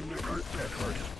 started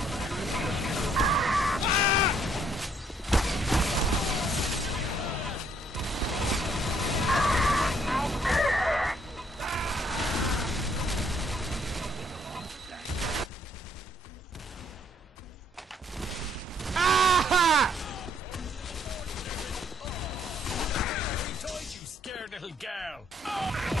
the little girl! Fire!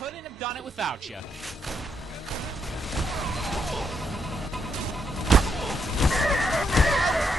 Couldn't have done it without you.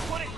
Put it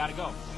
Gotta go.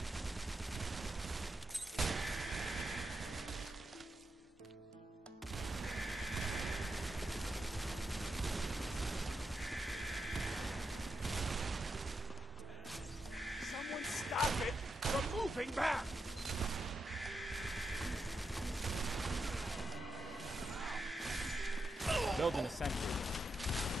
Building a sentry.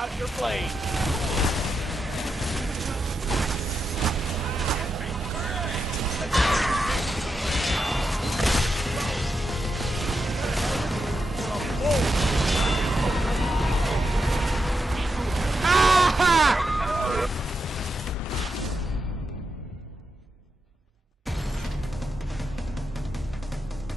Out your blade!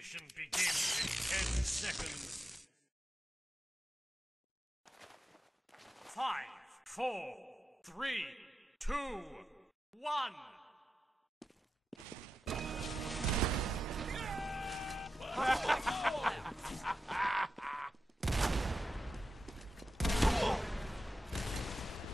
Mission begins in 10 seconds. Five, four, three, two, one.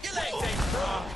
Your legs ain't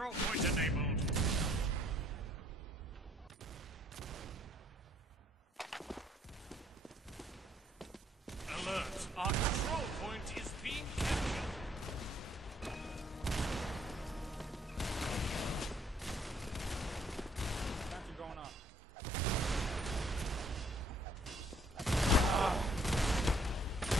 Control point enabled.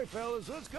Right, fellas, let's go.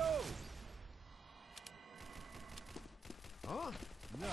Huh? No.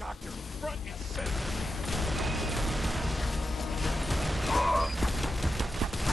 Doctor, front and center.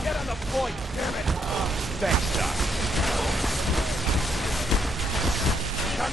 Get on the point, damn it! thanks, Doc. All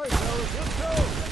right, fellas, let's go.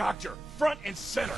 Doctor, front and center.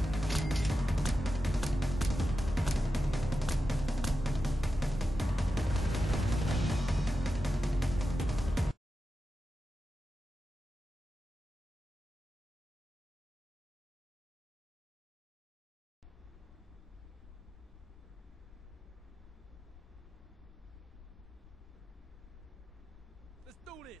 Do this.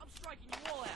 I'm striking you all out.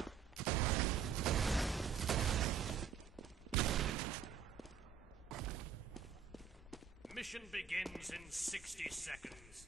Mission begins in 60 seconds.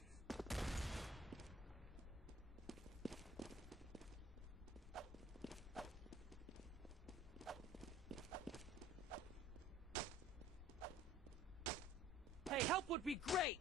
Hey, help would be great!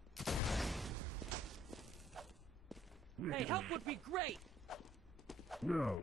Hey, help would be great! No.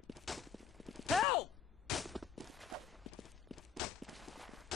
Help!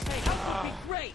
Hey, help would be great!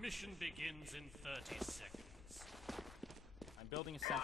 Mission begins in 30 seconds. I'm building a sentry.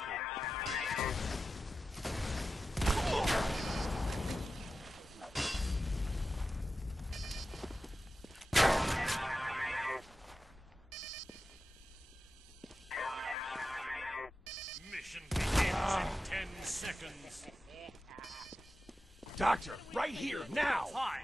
Doctor, right here, now! Five,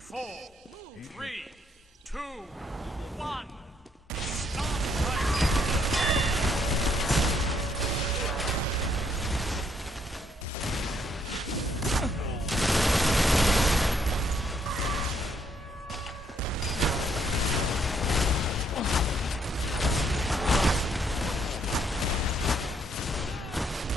four, three, two,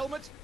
helmet